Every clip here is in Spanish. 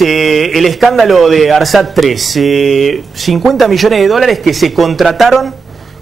el escándalo de ARSAT 3, 50 millones de dólares que se contrataron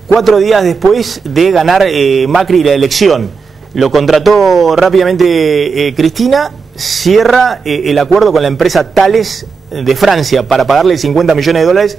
cuatro días después de ganar eh, Macri la elección. Lo contrató rápidamente eh, Cristina, cierra eh, el acuerdo con la empresa Thales de Francia para pagarle 50 millones de dólares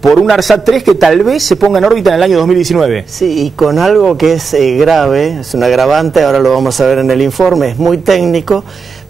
por un ARSAT 3 que tal vez se ponga en órbita en el año 2019. Sí, y con algo que es grave, es un agravante, ahora lo vamos a ver en el informe, es muy técnico,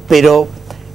pero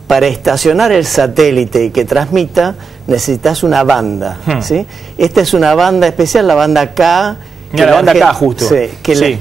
para estacionar el satélite y que transmita, necesitas una banda. Hmm. ¿sí? Esta es una banda especial, la banda K. Que la, banda K, justo. Sí, que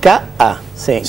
KA, sí,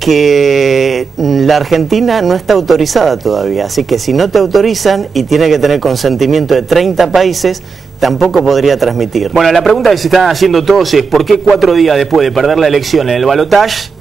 que la Argentina no está autorizada todavía, así que si no te autorizan y tiene que tener consentimiento de 30 países, tampoco podría transmitir. Bueno, la pregunta que se están haciendo todos es, ¿por qué cuatro días después de perder la elección en el balotaje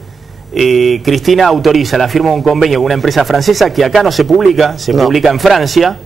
eh, Cristina autoriza la firma de un convenio con una empresa francesa que acá no se publica, se publica en Francia,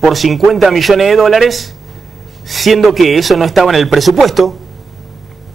por 50 millones de dólares, siendo que eso no estaba en el presupuesto,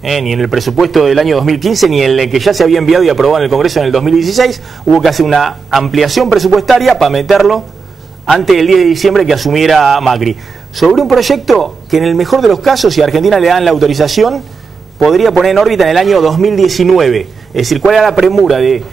eh, ni en el presupuesto del año 2015, ni en el que ya se había enviado y aprobado en el Congreso en el 2016. Hubo que hacer una ampliación presupuestaria para meterlo antes del 10 de diciembre que asumiera Macri. Sobre un proyecto que en el mejor de los casos, si a Argentina le dan la autorización, podría poner en órbita en el año 2019. Es decir, ¿cuál era la premura de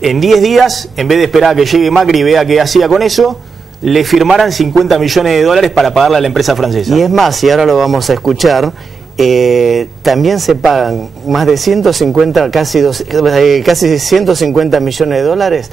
en 10 días, en vez de esperar a que llegue Macri y vea qué hacía con eso, le firmaran 50 millones de dólares para pagarle a la empresa francesa? Y es más, y ahora lo vamos a escuchar, eh, también se pagan más de 150, casi, eh, casi 150 millones de dólares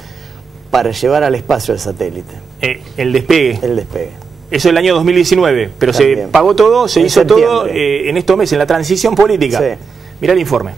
para llevar al espacio el satélite. Eh, el despegue. El despegue. Eso el año 2019, pero se pagó todo, se hizo todo eh, en estos meses, en la transición política. Sí. Mirá el informe.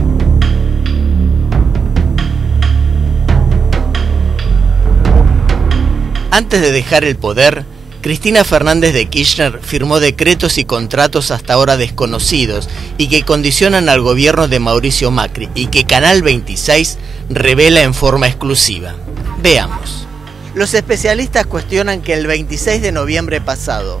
Antes de dejar el poder, Cristina Fernández de Kirchner firmó decretos y contratos hasta ahora desconocidos y que condicionan al gobierno de Mauricio Macri y que Canal 26 revela en forma exclusiva. Veamos. Los especialistas cuestionan que el 26 de noviembre pasado,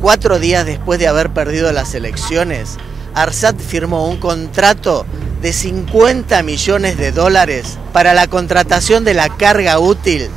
cuatro días después de haber perdido las elecciones, Arsat firmó un contrato de 50 millones de dólares para la contratación de la carga útil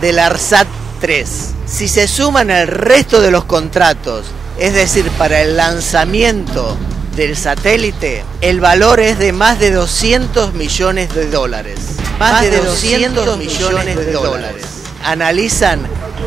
del ARSAT 3. Si se suman el resto de los contratos, es decir, para el lanzamiento del satélite, el valor es de más de 200 millones de dólares más de 200 millones de dólares. Analizan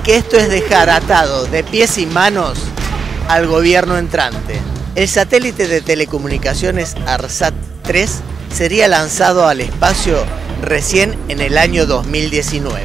que esto es dejar atado de pies y manos al gobierno entrante. El satélite de telecomunicaciones ARSAT 3 sería lanzado al espacio recién en el año 2019.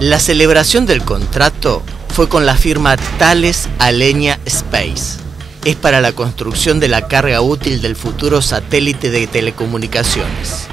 La celebración del contrato fue con la firma Thales Alenia Space. Es para la construcción de la carga útil del futuro satélite de telecomunicaciones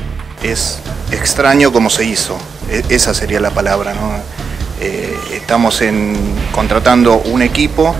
es extraño como se hizo, e, esa sería la palabra. Eh, estamos en, contratando un equipo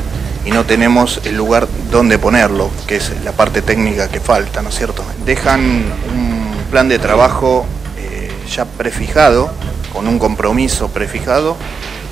y no tenemos el lugar donde ponerlo, que es la parte técnica que falta, ¿no es cierto? Dejan un plan de trabajo eh, ya prefijado, con un compromiso prefijado,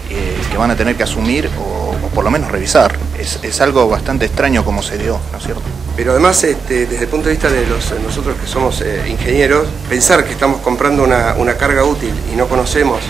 eh, que van a tener que asumir o, por lo menos revisar. Es, es algo bastante extraño como se dio, ¿no es cierto? Pero además, este, desde el punto de vista de los, nosotros que somos eh, ingenieros, pensar que estamos comprando una, carga útil y no conocemos,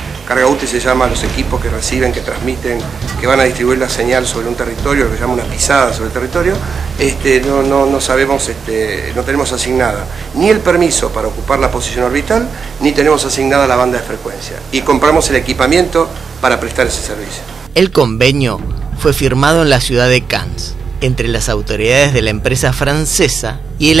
carga útil se llama a los equipos que reciben, que transmiten, que van a distribuir la señal sobre un territorio, lo que se llama una pisada sobre el territorio, este, no, no, sabemos, este, no tenemos asignada ni el permiso para ocupar la posición orbital, ni tenemos asignada la banda de frecuencia. Y compramos el equipamiento para prestar ese servicio. El convenio fue firmado en la ciudad de Cannes entre las autoridades de la empresa francesa y el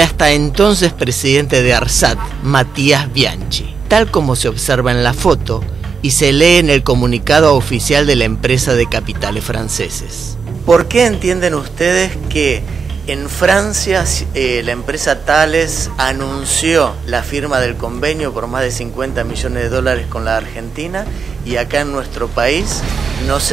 hasta entonces presidente de ARSAT, Matías Bianchi, tal como se observa en la foto y se lee en el comunicado oficial de la empresa de capitales franceses. ¿Por qué entienden ustedes que en Francia eh, la empresa Thales anunció la firma del convenio por más de 50 millones de dólares con la Argentina y acá en nuestro país nos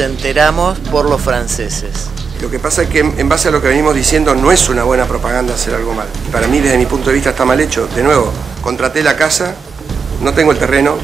enteramos por los franceses? Lo que pasa es que en base a lo que venimos diciendo no es una buena propaganda hacer algo mal. Para mí desde mi punto de vista está mal hecho. De nuevo, contraté la casa, no tengo el terreno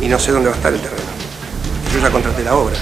y no sé dónde va a estar el terreno. Yo ya contraté la obra.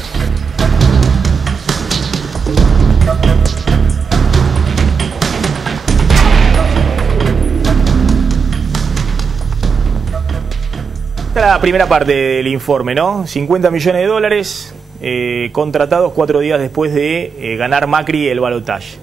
Esta es la primera parte del informe, ¿no? 50 millones de dólares eh, contratados cuatro días después de eh, ganar Macri el balotaje.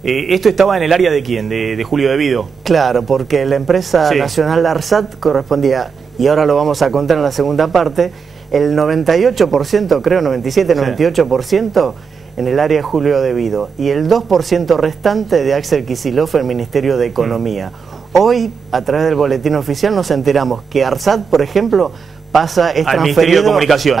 Eh, ¿Esto estaba en el área de quién? ¿De, de Julio Devido? Claro, porque la empresa Sí. nacional ARSAT correspondía, y ahora lo vamos a contar en la segunda parte, el 98%, creo, 97, 98% en el área de Julio Devido y el 2% restante de Axel Kicillof, el Ministerio de Economía. Hoy, a través del boletín oficial, nos enteramos que ARSAT, por ejemplo, pasa, es Al Ministerio de Comunicaciones.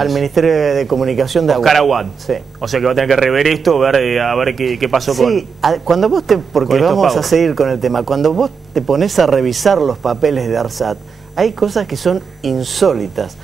al Ministerio de Comunicación de Oscar Aguad. Sí. O sea que va a tener que rever esto, ver, eh, a ver qué, qué pasó Sí, a- cuando vos te, porque con vamos a seguir con el tema, cuando vos te pones a revisar los papeles de ARSAT, hay cosas que son insólitas.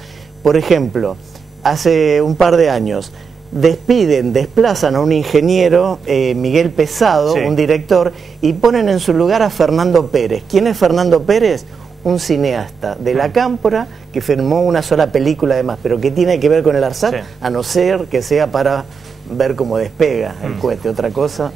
Por ejemplo, hace un par de años despiden, desplazan a un ingeniero, eh, Miguel Pesado, Sí. un director, y ponen en su lugar a Fernando Pérez. ¿Quién es Fernando Pérez? Un cineasta de Mm. la Cámpora que firmó una sola película además, pero que tiene que ver con el ARSAT, Sí. a no ser que sea para ver cómo despega el Mm. cohete. Otra cosa.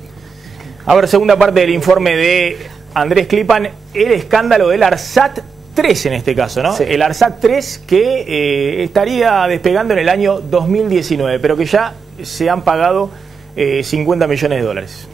A ver, segunda parte del informe de Andrés Clipan, el escándalo del ARSAT 3 en este caso, ¿no? Sí. El ARSAT 3 que eh, estaría despegando en el año 2019, pero que ya se han pagado eh, 50 millones de dólares.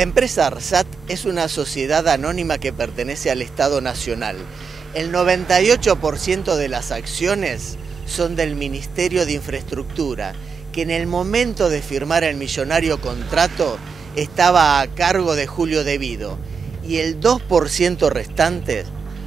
La empresa ARSAT es una sociedad anónima que pertenece al Estado Nacional. El 98% de las acciones son del Ministerio de Infraestructura, que en el momento de firmar el millonario contrato estaba a cargo de Julio Devido, y el 2% restante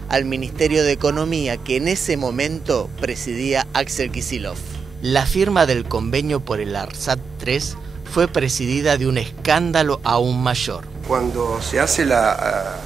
al Ministerio de Economía, que en ese momento presidía Axel Kicillof. La firma del convenio por el ARSAT 3 fue presidida de un escándalo aún mayor. Cuando se hace la,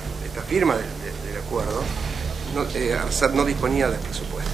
firma del, del- del acuerdo, no, eh, ARSAT no disponía de presupuesto.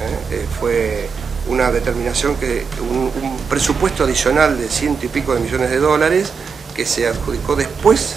¿eh? Eh, fue una determinación que un, un presupuesto adicional de ciento y pico de millones de dólares que se adjudicó después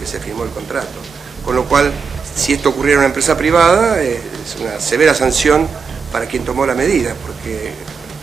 que se firmó el contrato. Con lo cual, si esto ocurriera en una empresa privada, eh, es una severa sanción para quien tomó la medida, porque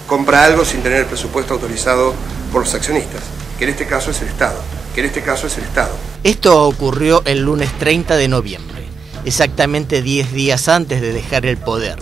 compra algo sin tener el presupuesto autorizado por los accionistas, que en este caso es el Estado, que en este caso es el Estado. Esto ocurrió el lunes 30 de noviembre, exactamente 10 días antes de dejar el poder.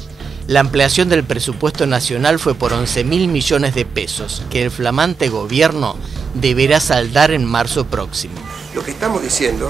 La ampliación del presupuesto nacional fue por 11 mil millones de pesos, que el flamante gobierno deberá saldar en marzo próximo. Lo que estamos diciendo,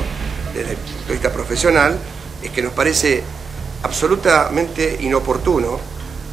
desde el punto de vista profesional, es que nos parece absolutamente inoportuno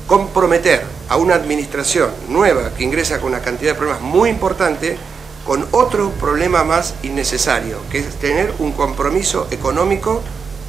comprometer a una administración nueva que ingresa con una cantidad de problemas muy importante con otro problema más innecesario, que es tener un compromiso económico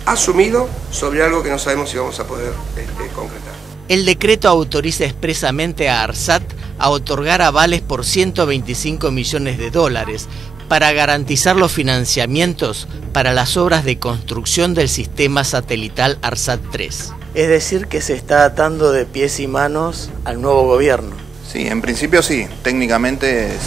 asumido sobre algo que no sabemos si vamos a poder este, concretar. El decreto autoriza expresamente a ARSAT a otorgar avales por 125 millones de dólares para garantizar los financiamientos para las obras de construcción del sistema satelital ARSAT 3. Es decir, que se está atando de pies y manos al nuevo gobierno. Sí, en principio sí, técnicamente es-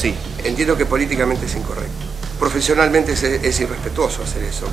sí. Entiendo que políticamente es incorrecto. Profesionalmente es, es irrespetuoso hacer eso,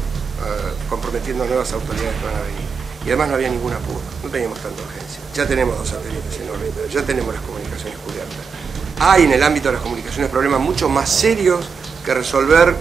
ah, comprometiendo a nuevas autoridades que van a venir. Y además no había ningún apuro, no teníamos tanta urgencia. Ya tenemos dos satélites en órbita, ya tenemos las comunicaciones cubiertas. Hay en el ámbito de las comunicaciones problemas mucho más serios que resolver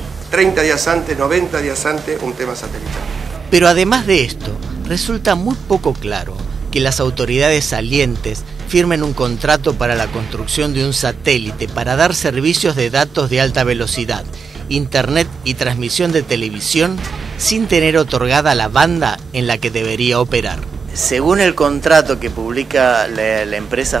30 días antes, 90 días antes un tema satelital. Pero además de esto, resulta muy poco claro que las autoridades salientes firmen un contrato para la construcción de un satélite para dar servicios de datos de alta velocidad, internet y transmisión de televisión sin tener otorgada la banda en la que debería operar. Según el contrato que publica la, empresa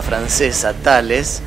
francesa Thales,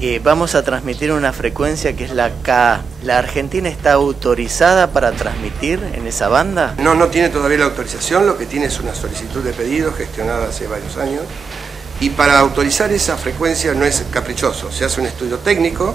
eh, vamos a transmitir una frecuencia que es la K. ¿La Argentina está autorizada para transmitir en esa banda? No, no tiene todavía la autorización, lo que tiene es una solicitud de pedido gestionada hace varios años. Y para autorizar esa frecuencia no es caprichoso, se hace un estudio técnico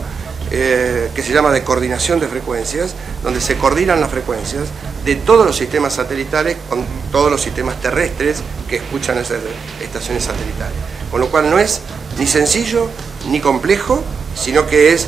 eh, que se llama de coordinación de frecuencias, donde se coordinan las frecuencias de todos los sistemas satelitales con todos los sistemas terrestres que escuchan esas estaciones satelitales. Con lo cual no es ni sencillo ni complejo, sino que es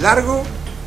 largo,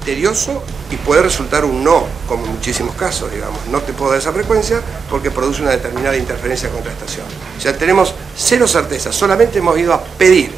tedioso y puede resultar un no, como en muchísimos casos, digamos. No te puedo dar esa frecuencia porque produce una determinada interferencia contra estación. O sea, tenemos cero certeza, solamente hemos ido a pedir.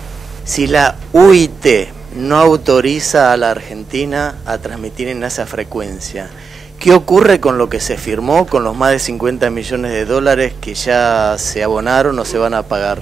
Si la UIT, no autoriza a la Argentina a transmitir en esa frecuencia. ¿Qué ocurre con lo que se firmó, con los más de 50 millones de dólares que ya se abonaron o se van a pagar?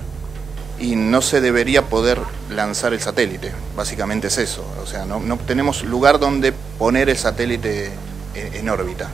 Y no se debería poder lanzar el satélite, básicamente es eso. O sea, no, tenemos lugar donde poner el satélite en, órbita.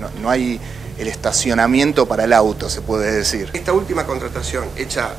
No, no hay el estacionamiento para el auto, se puede decir. Esta última contratación hecha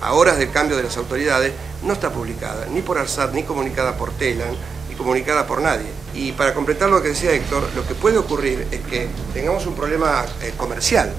a horas del cambio de las autoridades no está publicada, ni por ARSAT, ni comunicada por TELAN, ni comunicada por nadie. Y para completar lo que decía Héctor, lo que puede ocurrir es que tengamos un problema eh, comercial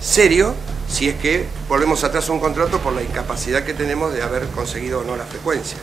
serio si es que volvemos atrás un contrato por la incapacidad que tenemos de haber conseguido o no la frecuencia.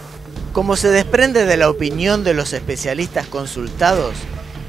Como se desprende de la opinión de los especialistas consultados,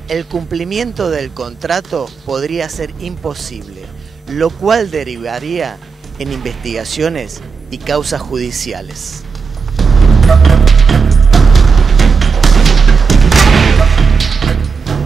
el cumplimiento del contrato podría ser imposible, lo cual derivaría en investigaciones y causas judiciales.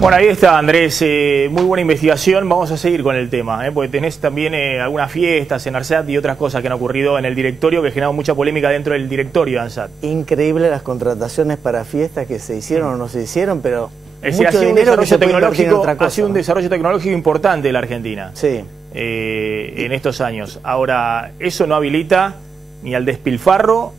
Bueno, ahí está Andrés, eh, muy buena investigación, vamos a seguir con el tema, eh, porque tenés también eh, algunas fiestas en ARSAT y otras cosas que han ocurrido en el directorio que generado mucha polémica dentro del directorio de ARSAT. Increíble las contrataciones para fiestas que se hicieron o no se hicieron, pero es mucho ha sido un desarrollo tecnológico, ha sido un desarrollo tecnológico importante en la Argentina. Sí. Eh, en estos años. Ahora, eso no habilita ni al despilfarro,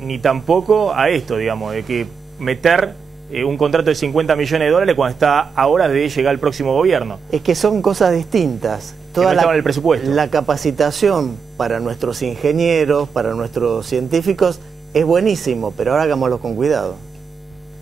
ni tampoco a esto, digamos, de que meter eh, un contrato de 50 millones de dólares cuando está a horas de llegar el próximo gobierno. Es que son cosas distintas. Toda la, el presupuesto. la capacitación para nuestros ingenieros, para nuestros científicos, es buenísimo, pero ahora hagámoslo con cuidado.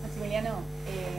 Maximiliano.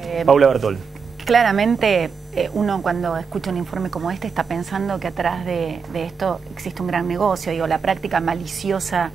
Eh, Paula Bertol. Claramente eh, uno cuando escucha un informe como este está pensando que atrás de, esto existe un gran negocio, digo, la práctica maliciosa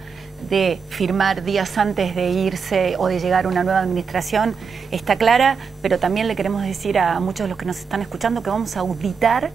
de firmar días antes de irse o de llegar una nueva administración está clara, pero también le queremos decir a muchos de los que nos están escuchando que vamos a auditar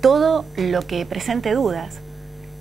todo lo que presente dudas.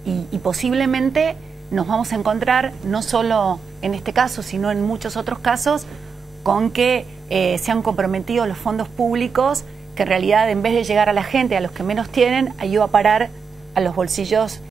Y, posiblemente nos vamos a encontrar no solo en este caso, sino en muchos otros casos con que eh, se han comprometido los fondos públicos que en realidad en vez de llegar a la gente, a los que menos tienen, ayuda a parar a los bolsillos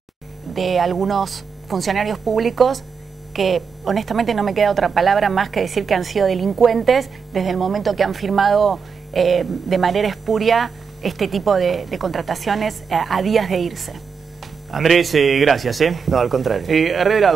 de algunos funcionarios públicos que honestamente no me queda otra palabra más que decir que han sido delincuentes desde el momento que han firmado eh, de manera espuria este tipo de, contrataciones eh, a días de irse. Andrés, gracias. No, al contrario. revelado.